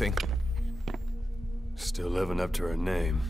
anything? Still living up to her name.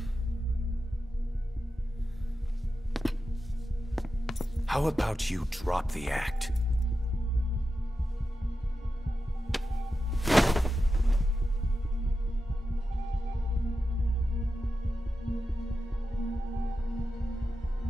How about you drop the act?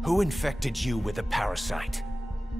Who infected you with a parasite?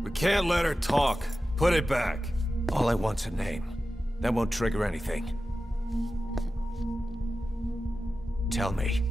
We can't let her talk. Put it back. All I want's a name. That won't trigger anything. Tell me.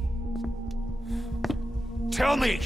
Tell me!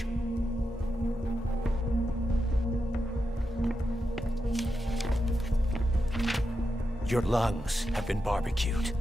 Your lungs have been barbecued.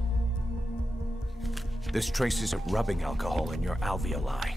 There's traces of rubbing alcohol in your alveoli.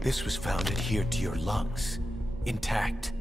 This was found adhered to your lungs, intact.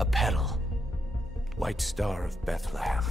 A petal. White Star of Bethlehem.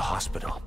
The hospital.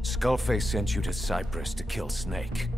Skullface sent you to Cyprus to kill Snake.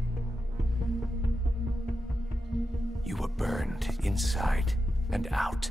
You were burned inside and out.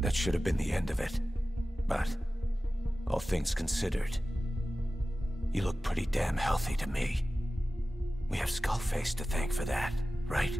That should have been the end of it. But, all things considered, you look pretty damn healthy to me. We have Skullface to thank for that, right?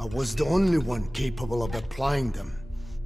I was the only one capable of applying them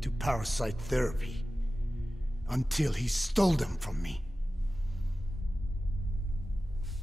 to parasite therapy. Until he stole them from me.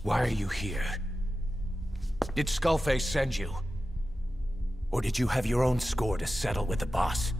Why are you here? Did Skullface send you? Or did you have your own score to settle with the boss?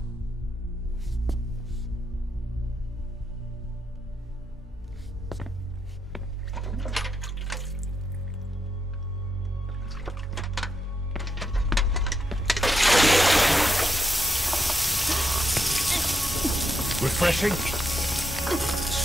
Refreshing?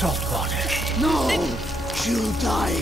Salt water. No! She'll die!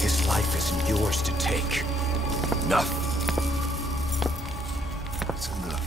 His life isn't yours to take. Enough. That's enough.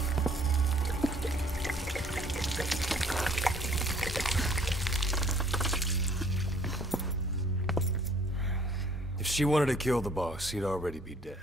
If she wanted to kill the boss, he'd already be dead.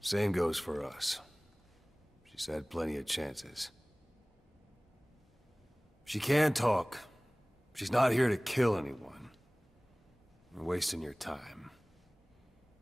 Same goes for us. She's had plenty of chances. She can talk. She's not here to kill anyone. You're wasting your time.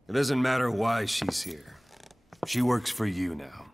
It doesn't matter why she's here. She works for you now.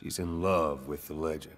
She's in love with the legend.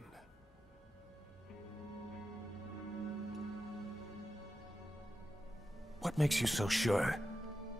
What makes you so sure?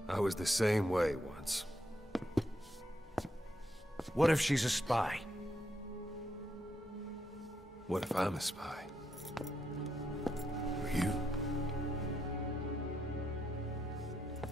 I was the same way once. What if she's a spy? What if I'm a spy? Or you?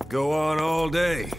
Go on all day.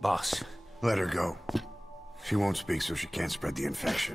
Boss, Let her go. She won't speak so she can't spread the infection.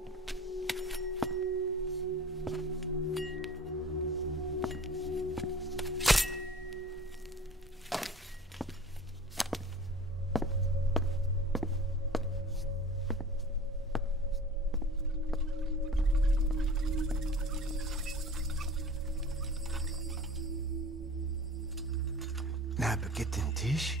Nabegetten Tisch?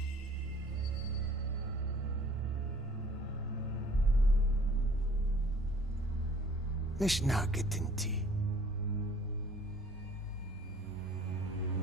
مش ناقة انتي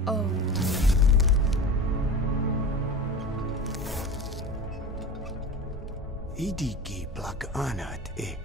Oh, ايديكي بلاك انات ايه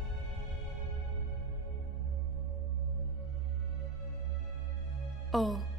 おう。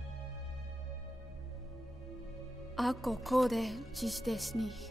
Ako kode čisteš njih.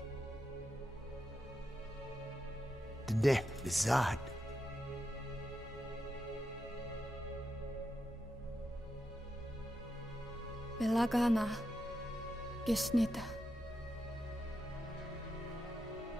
Ne, zad. Belagana, gesnita.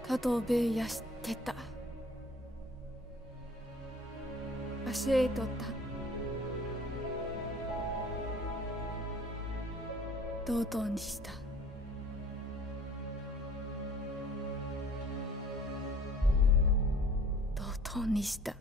Kato be yasteta. Asetota. とった。どうどうにした。本にした。